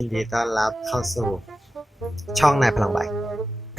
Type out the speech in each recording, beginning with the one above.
ยินดีต้อนรับเข้าสู่ช่องนายพลังใบ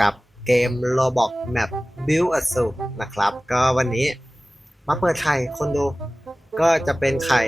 กับเกม Roblox Map Build a s u นะครับ ก็วันนี้มาเปิดไข่คนดู ก็จะเป็นไข่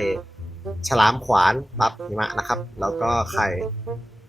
ฉลามขวานบัฟหิมะนะครับ แล้วก็ไข่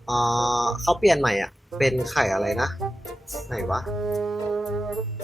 เอ่อเขาเปลี่ยนใหม่อะ เป็นไข่อะไรนะ ไหนวะ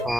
เอ่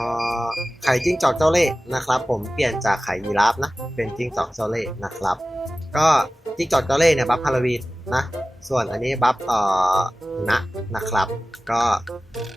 อไข่จิ้งจอกเจ้าเล่ห์นะครับ ผมเปลี่ยนจากไข่ยีราฟนะ เป็นจิ้งจอกเจ้าเล่ห์นะครับ ก็จิ้งจอกเจ้าเล่ห์เนี่ยบัฟฮาโลวีนนะ ส่วนอันนี้บัฟเอ่อนะนะครับ ก็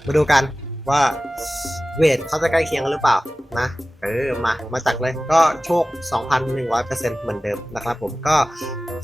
มาดูกันว่าเวทเขาจะใกล้เคียงกันหรือเปล่านะ เออมามาจักเลยก็โชค 2,100%เหมือนเดิมนะครับผมก็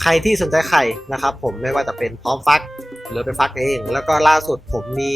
ใครที่สนใจไข่นะครับผมไม่ว่าจะเป็นพร้อมฟักหรือไปฟักเอง แล้วก็ล่าสุดผมมี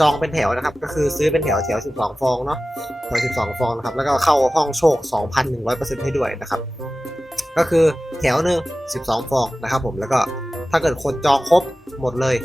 จองเป็นแถวนะครับ ก็คือซื้อเป็นแถวแถว 12 ฟองเนาะแถว 12 ฟองนะครับ แล้วก็เข้าห้องโชค 2,100%ให้ด้วยนะครับ ก็คือแถวหนึ่ง12 ฟองนะครับผมแล้วก็ ถ้าเกิดคนจองครบหมดเลย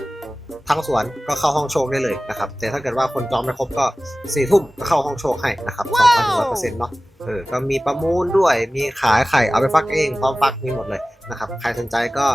ทั้งสวนก็เข้าห้องโชคได้เลยนะครับแต่ถ้าเกิดว่าคนจองไม่ครบก็สี่ทุ่มก็เข้าห้องโชคให้นะครับ2,100%เนาะเออก็มีประมูลด้วยมีขายไข่เอาไปฟักเองพร้อมฟักมีหมดเลยนะครับใครสนใจก็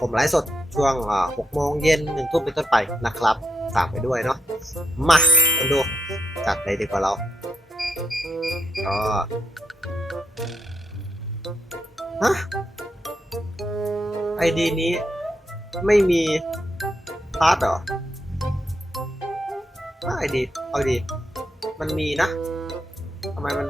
ผมไลฟ์สดช่วงอ่า6โมงเย็น1ทุ่มเป็นต้นไปนะครับฝากไปด้วยเนาะมามาดูจัดเลยดีกว่าเราก็ฮะไอดีนี้ ไม่มีพาร์ทเหรอว่าไอดีเอาดี มันมีนะทำไมมัน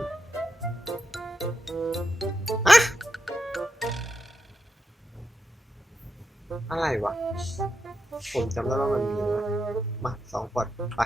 อะอะไรวะ ผมจำได้ว่ามันมีนะมาสองคนไป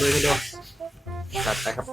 ลุยกันดูจัดไปครับ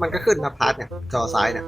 มันก็ขึ้นนะพาร์ทเนี่ย จอซ้ายเนี่ย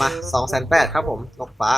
มาสองแสนแปดครับผม นกฟ้า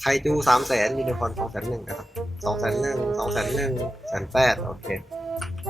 ไคจูสามแสนยูนิคอนสองแสนหนึ่งนะครับสองแสนหนึ่งสองแสนหนึ่งแสนแปดโอเค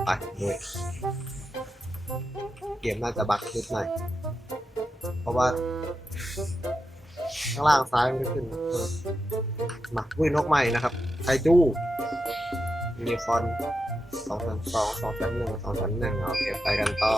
ไปด้วยเกมน่าจะบักนิดหน่อย เพราะว่า ข้างล่างซ้ายมันก็ขึ้น มาวุ้ยนกใหม่นะครับ ไคจูยูนิคอน สองแสนสองสองแสนหนึ่งสองแสนหนึ่งโอเคไปกันต่อ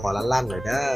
ขอลั่นๆหน่อยเด้อ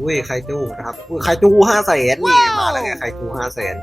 อุ้ยไคจูนะครับอุ้ยไคจูห้าแสนนี่มาแล้วไงไคจูห้าแสน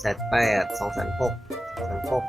แสนแปดสองแสนหกแสนหก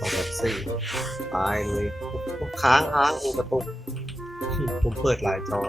สองแสนสี่ตายเลยอุ๊ยค้างค้างอูกระตุกผมเปิดหลายจอ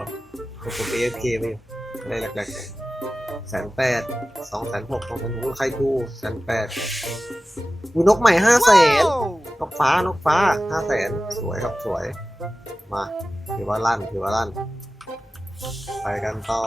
ผม AFK ไปอยู่ได้แรกๆ แสนแปดสองแสนหกสองแสนหกไคจูแสนแปดอุ้ยนกใหม่ห้าแสนนกฟ้านกฟ้าห้าแสนสวยครับสวย มาถือว่าลั่นถือว่าลั่น ไปกันต่อ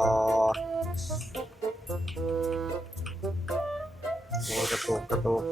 โอ้ยกระตุกกระตุก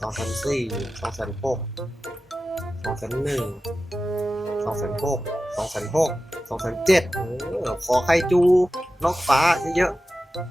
สองแสนสี่สองแสนหกสองแสนหนึ่งสองแสนหกสองแสนหก สองแสนเจ็ดเออขอไคจูนกฟ้าเยอะ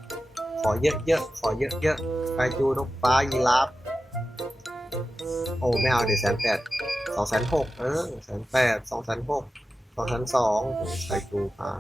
ๆขอเยอะๆขอเยอะๆไคจูนกฟ้ายีราฟโอ้ไม่เอาเดี๋ยวแสนแปดสองแสนหกเออแสนแปดสองแสนหกสองแสนสองโอ้ไข่จูอะ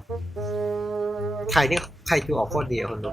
ไข่นี่ไข่จูออกโคตรดีอะคนดู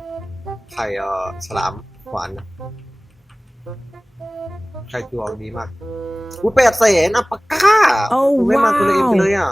ไข่เอ่อฉลามหวานนะไข่จูออกดีมากอู้แปดแสนอัปปะก้าโอ้ไม่มาตัวเองไปว้าวเลยอะ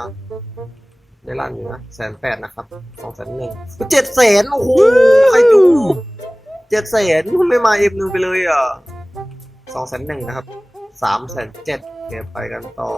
ได้ล้านอยู่นะแสนแปดนะครับสองแสนหนึ่งเจ็ดแสนโอ้โหไข่จูเจ็ดแสนไม่มาเอ็มหนึ่งไปเลยอะสองแสนหนึ่งนะครับสามแสนเจ็ดเก็บไปกันต่อ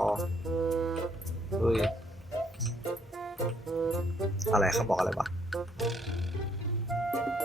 เฮ้ยอะไรเขาบอกอะไรวะ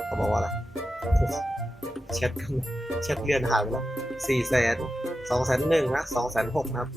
เขาบอกว่าอะไรโอ้โหแชทกันแชทเลื่อนหายไปแล้วสี่แสนสองแสนหนึ่งนะสองแสนหกนะครับ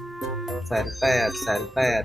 แสนแปดแสนแปด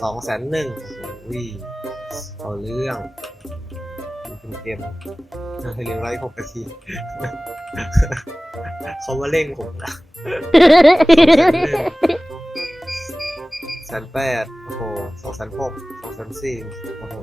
สองแสนหนึ่งโอ้ยเอาเรื่องคุณเกมให้เร็วไล่หกนาทีเขามาเร่งผมนะแสนแปดโอ้โหสองแสนหกสองแสนสี่โอ้โห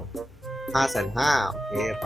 ห้าแสนห้าโอเคไป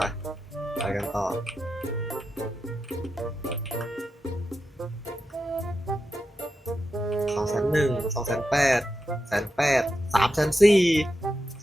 ไปกันต่อ สองแสนหนึ่งสองแสนแปดแสนแปดสามแสนสี่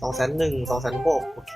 สองแสนหนึ่งสองแสนหกโอเค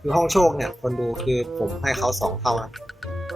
คือห้องโชคเนี่ย คนดูคือผมให้เขาสองเท่านะ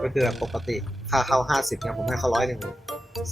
ก็คือปกติค่าเข้าห้าสิบเนี่ยผมให้เขาร้อยหนึ่ง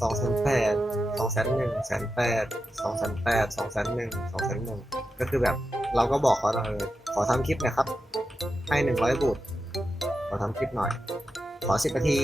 สองแสนแปดสองแสนหนึ่งแสนแปดสองแสนแปดสองแสนหนึ่งสองแสนหนึ่งก็คือแบบเราก็บอกเขาเออขอทำคลิปนะครับ ให้หนึ่งร้อยบูทขอทำคลิปหน่อย ขอสิบนาที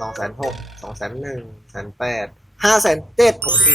สองแสนหกสองแสนหนึ่งแสนแปดห้าแสนเจ็ดโอ้โห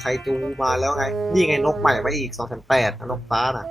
ใครจูมาแล้วไง นี่ไงนกใหม่มาอีกสองแสนแปดนกฟ้าน่ะ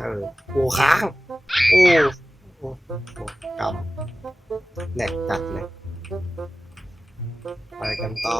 เออโอ้ค้าง โอ้โอ้กำแหลกจัดเลยไปกันต่อ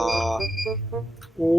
โอ้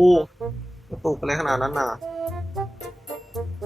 กระตุกอะไรขนาดนั้นน่ะ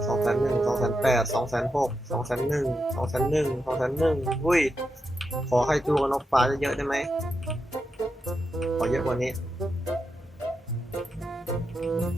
สองแสนหนึ่งสองแสนแปดสองแสนหกสองแสนหนึ่งสองแสนหนึ่งสองแสนหนึ่งอุ้ย ขอให้จูกับนกฟ้าเยอะๆได้ไหม ขอเยอะกว่านี้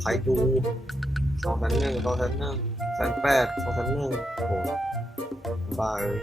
ไข่จูสองแสนหนึ่งสองแสนหนึ่งแสนแปดสองแสนหนึ่งโอ้โหบ้าเอ้ย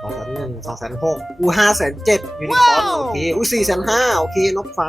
สองแสนหนึ่งสองแสนหกอู้ห้าแสนเจ็ดยูนิคอร์นโอเคอู้สี่แสนห้าโอเคนกฟ้า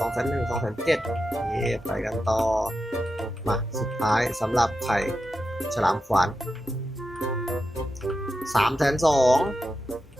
สองแสนหนึ่งสองแสนเจ็ดเย่ไปกันต่อ มาสุดท้ายสำหรับไข่ฉลามขวานสามแสนสอง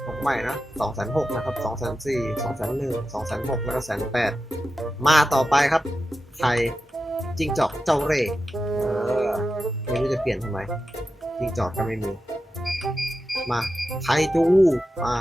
ของใหม่นะสองแสนหกนะครับสองแสนสี่สองแสนหนึ่งสองแสนหกแล้วก็แสนแปดมาต่อไปครับ ไข่จิงจอกเจ้าเร่เออไม่รู้จะเปลี่ยนทำไมจิงจอกก็ไม่มี มาไข่จูมา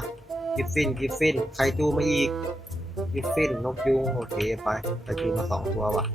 กิฟฟินกิฟฟินไข่จูมาอีก กิฟฟิน นกยุง โอเค ไปไข่จูมาสองตัวว่ะ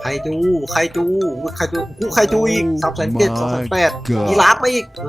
ไคจูไคจูอุ๊ยไคจูกูไคจูอีกสามแสนเจ็ดสองแสนแปด God ยีราฟมาอีก เอ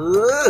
อ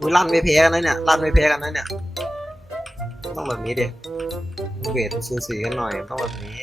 อุ้ยลั่นไม่แพ้กันนะเนี่ย ลั่นไม่แพ้กันนะเนี่ย ต้องแบบนี้ดิเวทสูสีกันหน่อย ต้องแบบนี้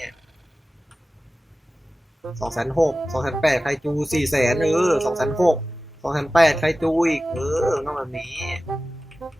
สองแสนหกสองแสนแปดไคจูสี่แสนเออสองแสนหกส องแสนแปดไคจูอีก เออต้องแบบนี้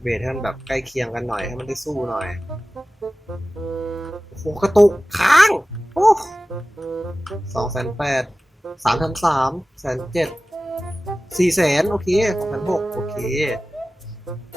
เวทให้มันแบบใกล้เคียงกันหน่อยให้มันได้สู้หน่อยโอ้โหกระตุกค้างโอ้สองแสนแปดสามแสนสามแสนเจ็ดสี่แสนโอเคสองแสนหกโอเค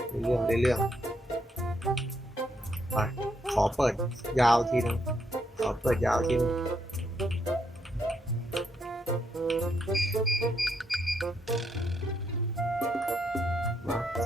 ได้เรื่องได้เรื่องไปขอเปิดยาวทีนึงขอเปิดยาวทีนึง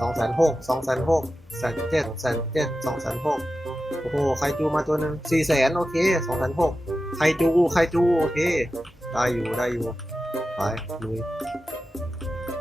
สองแสนหกสองแสนหกแสนเจ็ดแสนเจ็ดสองแสนหกโอ้โหใครจูมาตัวหนึ่งสี่แสนโอเคสองแสนหกไคจูไคจูโอเค ได้อยู่ได้อยู่ไปลุย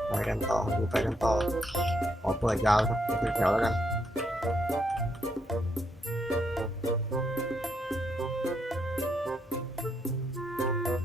ไปกันต่อดูไปกันต่อขอเปิดยาวครับเป็นแถวแล้วกัน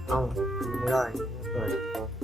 เอ้าไม่ได้เปิด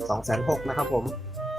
สองแสนหกนะครับผม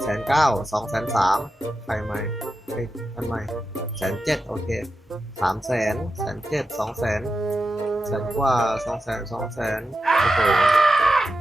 แสนเก้าสองแสนสามใครใหม่เอ้ยอันใหม่แสนเจ็ดโอเคสามแสนแสนเจ็ดสองแสนแสนกว่าสองแสนสองแสนโอ้โห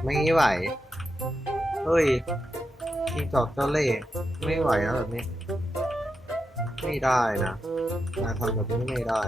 ไม่ไหว เฮ้ยจิงจอกเจ้าเล่ห์ไม่ไหวนะแบบนี้ ไม่ได้นะนายทำแบบนี้ไม่ได้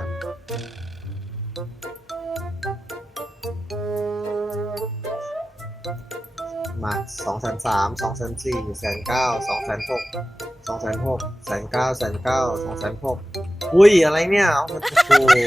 มาสองแสนสามสองแสนสี่แสนเก้าสองแสนหกสองแสนหกแสนเก้าแสนเก้าสองแสนหกอุ้ยอะไรเนี่ยโอ้โห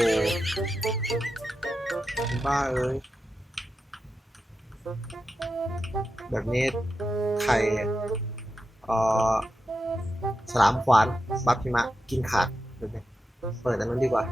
บ้าเอ้ยแบบนี้ไข่เอ่อฉลามขวานบัฟพิมะกินขาดแบบนี้ เปิดอันนั้นดีกว่า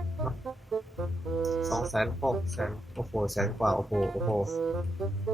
สองแสนหกแสนโอ้โหแสนกว่าโอ้โหโอ้โห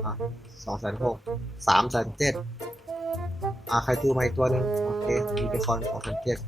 อะสองแสนหกสามแสนเจ็ดอะใครจูมาอีกตัวหนึ่งโอเคมีเบคอนสองแสนเจ็ด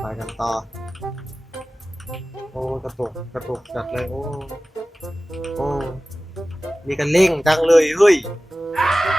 ไปกันต่อ โอ้กระตุกกระตุกจัดเลยโอ้โอ้มีกันเร่งจังเลยเฮ้ย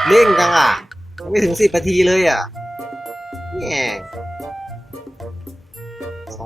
เร่งจังอะยังไม่ถึงสิบนาทีเลยอะแง่ส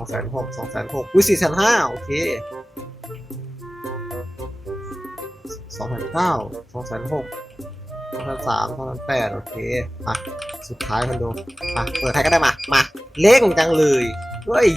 องแสนหกสองแสนหกอุ้ยสี่แสนห้าโอเคสองแสนเก้าสองแสนหกสองแสนสามสองแสนแปดโอเคอะสุดท้ายคนดูอะเปิดใครก็ได้มา มาเร่งจังเลยเฮ้ย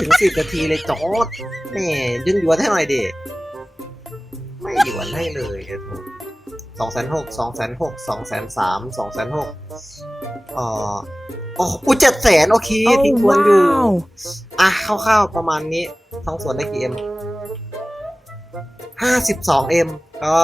ถึงสิบนาทีเลยจอดแหม่ดึงหยวนให้หน่อยดิไม่หยวนให้เลย สองแสนหกสองแสนหกสองแสนสามสองแสนหกเอ่อโอ้อุเจ็ดแสนโอเคทิ้งทวนอยู่ อะคร่าวๆประมาณนี้ทั้งส่วนได้กี่เอ็มห้าสิบสองเอ็มก็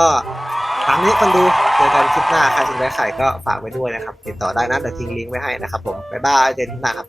ตามนี้คนดูเจอกันคลิปหน้าใครสนใจไข่ก็ฝากไว้ด้วยนะครับ ติดต่อได้นะเดี๋ยวทิ้งลิงก์ไว้ให้นะครับผม บ๊ายบายเจอกันคลิปหน้าครับ